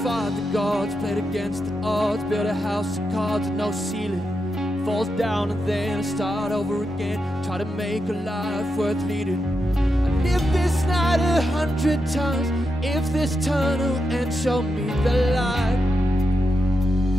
defied the gods, played against the odds, built a house of cards with no ceiling. Falls down and then I start over again, try to make a life worth leading. I lived this night a hundred times this tunnel and show me the light.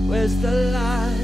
Where's the light?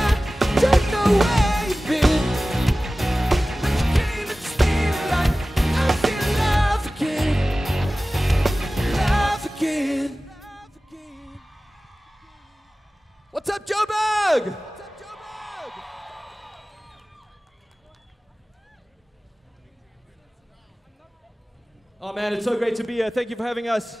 Oh man, it's so great to be here. Thank you for having us.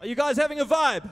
Are you guys having a vibe?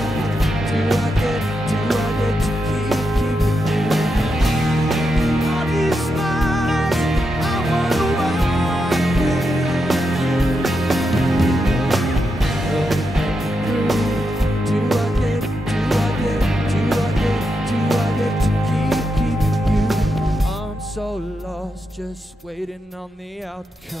waiting on the outcome.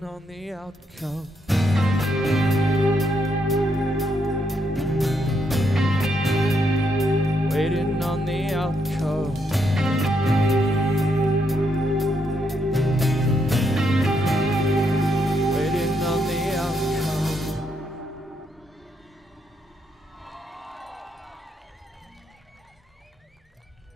depending on the outcome. Waiting on the outcome.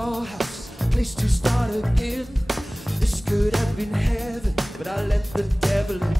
house place to start again. This could have been heaven, but I let the devil in.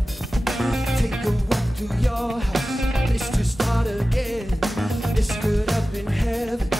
Take a walk to your house, place to start again. This could have been heaven.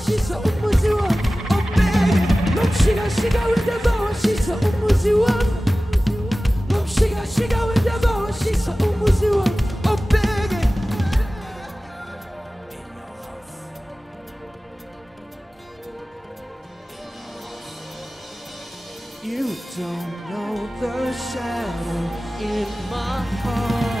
You don't know the shadow in my heart.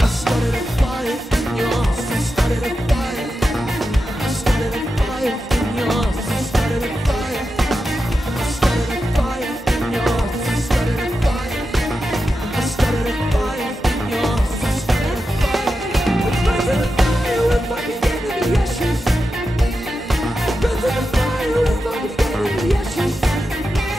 I started a fire in your heart. I started a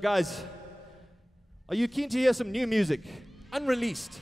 Guys, are you keen to hear some new music? Unreleased.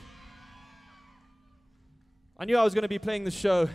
I knew I was going to be playing the show,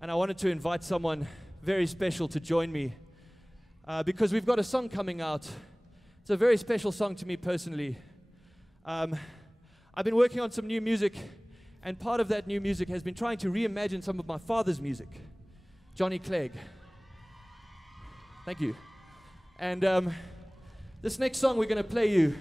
and I wanted to invite someone very special to join me uh, because we've got a song coming out. It's a very special song to me personally. Um, I've been working on some new music, and part of that new music has been trying to reimagine some of my father's music, Johnny Clegg. Thank you. And um, this next song we're going to play you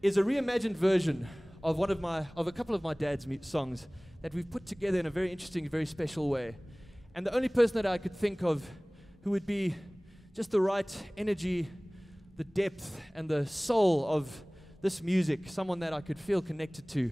is a reimagined version of one of my of a couple of my dad's songs that we've put together in a very interesting, very special way. And the only person that I could think of who would be just the right energy, the depth, and the soul of this music, someone that I could feel connected to,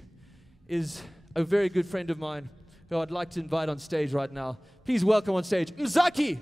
is a very good friend of mine who I'd like to invite on stage right now. Please welcome on stage Msaki.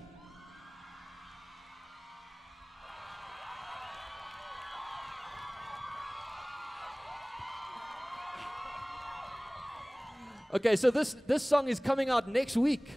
Okay, so this, this song is coming out next week.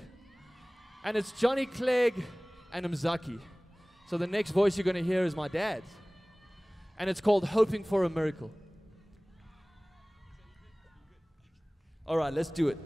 And it's Johnny Clegg and Msaki. So the next voice you're going to hear is my dad. And it's called Hoping for a Miracle. All right, let's do it.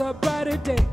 A brighter day.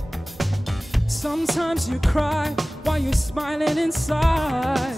Sometimes you cry while you're smiling inside.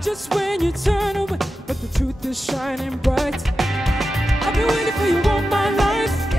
Just when you turn away, but the truth is shining bright. I've been waiting for you all my life.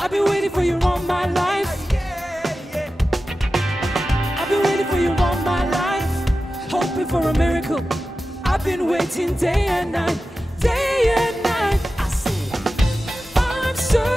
I've been waiting for you all my life. I've been waiting for you all my life, hoping for a miracle. I've been waiting day and night, day and night.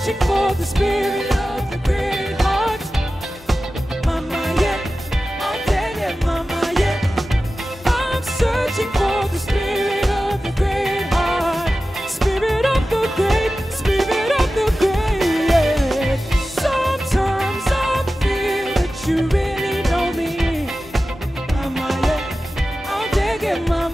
Searching for the spirit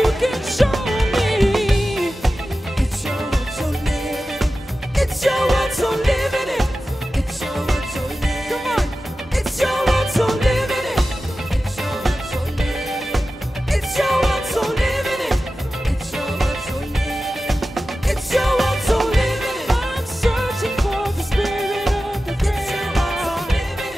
you can show.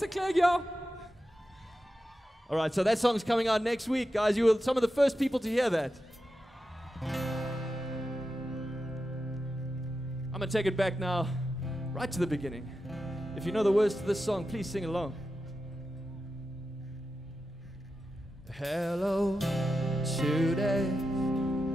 Professor Clegg. All right, so that song's coming out next week, guys. You were some of the first people to hear that. I'm going to take it back now, right to the beginning. If you know the words to this song, please sing along. Hello, today.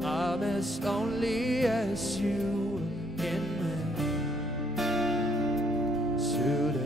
I'm as lonely as you in me today.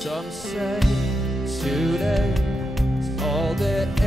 Some say today is all that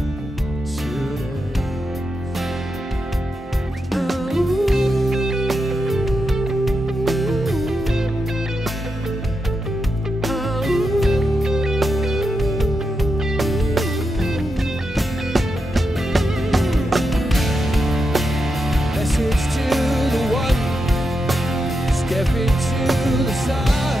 to the sun.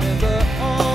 Remember all.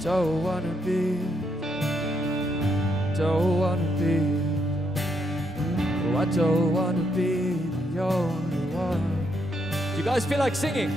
Don't wanna be, don't wanna be. Oh, I don't wanna be the only one. Do you guys feel like singing?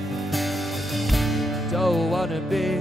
Don't wanna be,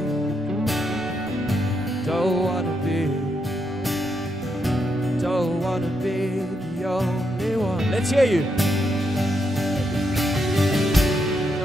don't wanna be, don't wanna be the only one. Let's hear you.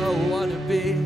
Don't wanna be.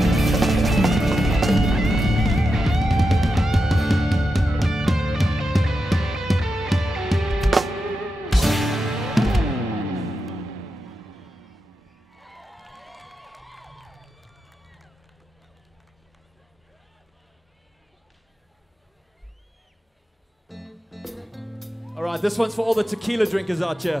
This one's for all the tequila drinkers out here.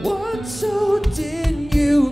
What's holding you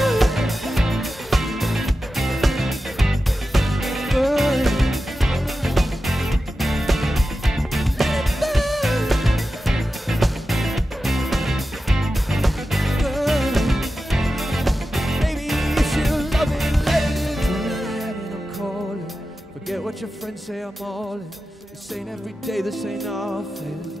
say, I'm all in. This ain't every day, this ain't often.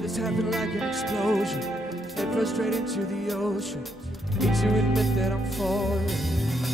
This happened like an explosion. Head first straight into the ocean. Hate to admit that I'm falling.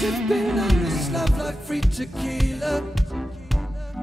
Sipping on this love like free tequila.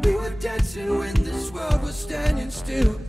We were dancing when this world was standing still.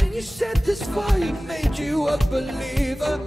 And you said this fire made you a believer.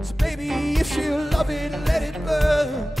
So baby, if you love it, let it burn.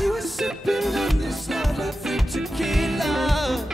We were sipping on this love like free tequila.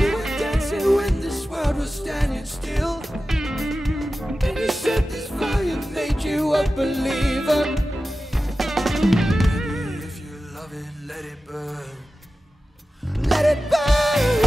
We were dancing when this world was standing still. And you said this fire made you a believer. Let it burn. Let it. Burn.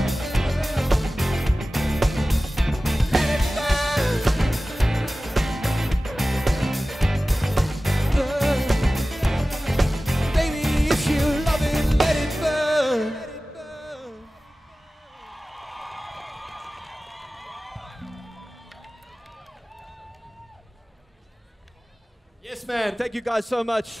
Thank you guys so much.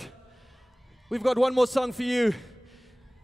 We've got one more song for you.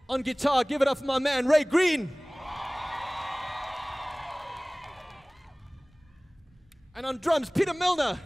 On guitar, give it up for my man, Ray Green. And on drums, Peter Milner.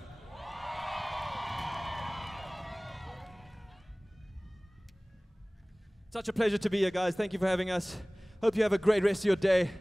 Such a pleasure to be here, guys. Thank you for having us. Hope you have a great rest of your day.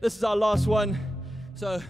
This is our last one, so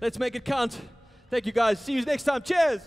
let's make it count. Thank you, guys. See you next time. Cheers.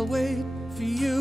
I'll wait for you.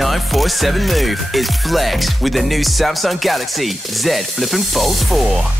947 Move is Flex with the new Samsung Galaxy Z Flip and Fold 4.